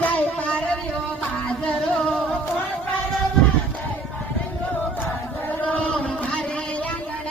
જાય પારવ્યો બાજરો મારે આંગણ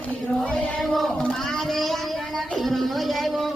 વીરો આવ્યો મારે આંગણ વીરો આવ્યો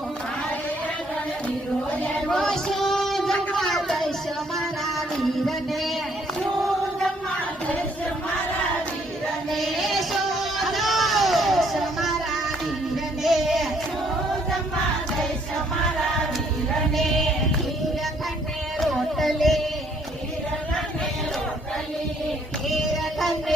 sangre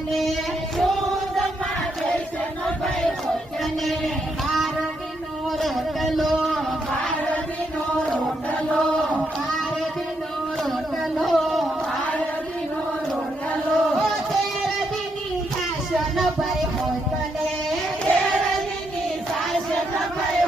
જમવા દઈશ નવાઈ હોતને ભારતીનો રોટલો ભારતીનો રોટલો ભારતીનો રોટલો ભારતીનો રોટલો. શાસન ભય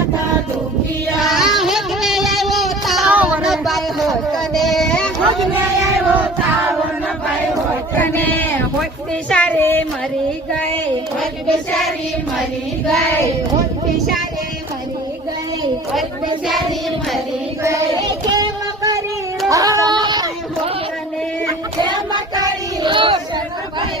હોત બિચારી મરી ગઈ હોત બિચારી મરી ગઈ. હોત બિચારી મરી ગઈ હોત બિચારી મરી ગઈ. કેમ કરી રોશને કેમ કરી રોશન ભાઈ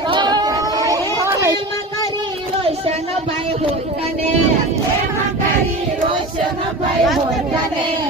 કેમ કરી રોશન ભાઈ હોતને કેમ કરી રોશન ભાઈ લાંબો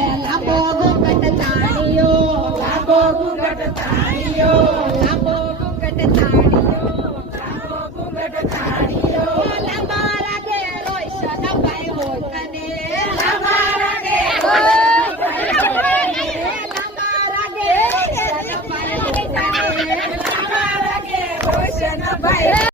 vai.